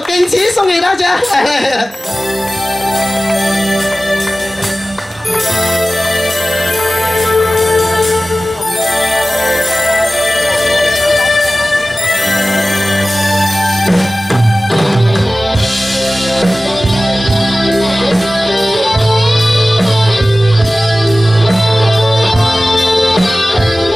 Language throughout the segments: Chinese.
锦旗送给大家。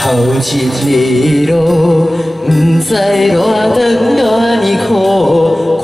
头一日路，不知偌长偌呢苦，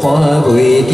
看袂着，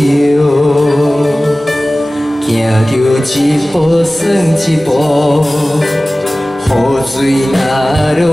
行着一步算一步，雨水若落，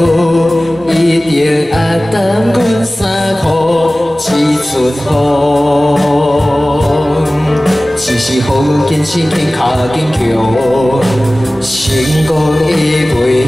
一定压淡阮衫裤，一出雨，只是风紧身轻，脚紧翘，成功会袂。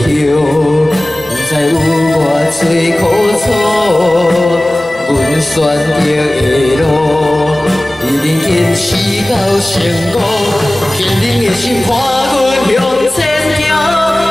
有偌多苦楚，阮选择的路，一定坚持到成功。坚定的心伴阮向前行，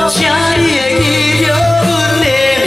请你会记着阮的名。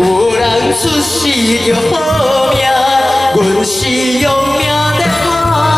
有人出世就好命，阮是用命在打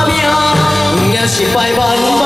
拼，也是百万万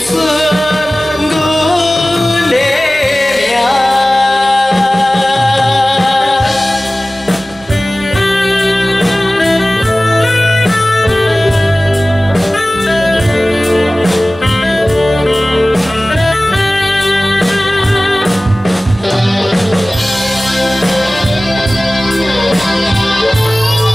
唱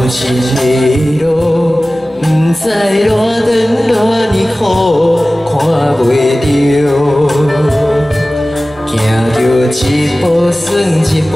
出。头一日路，不知偌长偌呢苦，看袂着，行着一步算一步，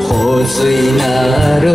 雨水若落，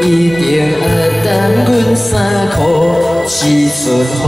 一定压淡阮衫裤，一出雨，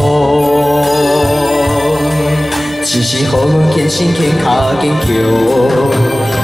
只是予阮坚身轻，脚紧翘。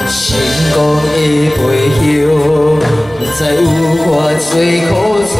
成功会袂晓，不知有偌多苦楚。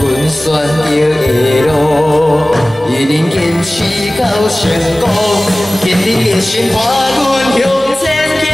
阮选择的路，一定坚持到成功。坚定的心伴阮向前行，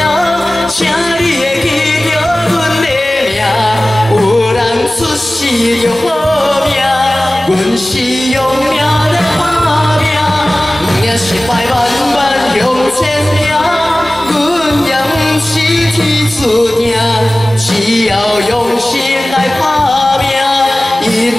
请你会记着阮的名。有人出世就好命，阮是用命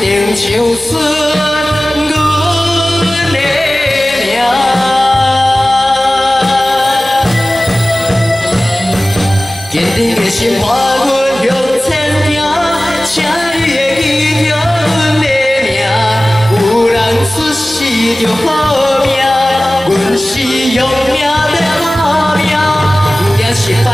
定唱出阮的名。坚定的心伴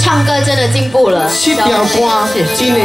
唱歌真的进步了，这条歌真的，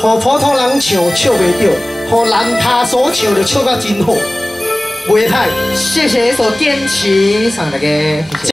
和普通人唱唱袂到，和人他所唱就唱到真好，袂歹。谢谢一首《坚持》，送大家。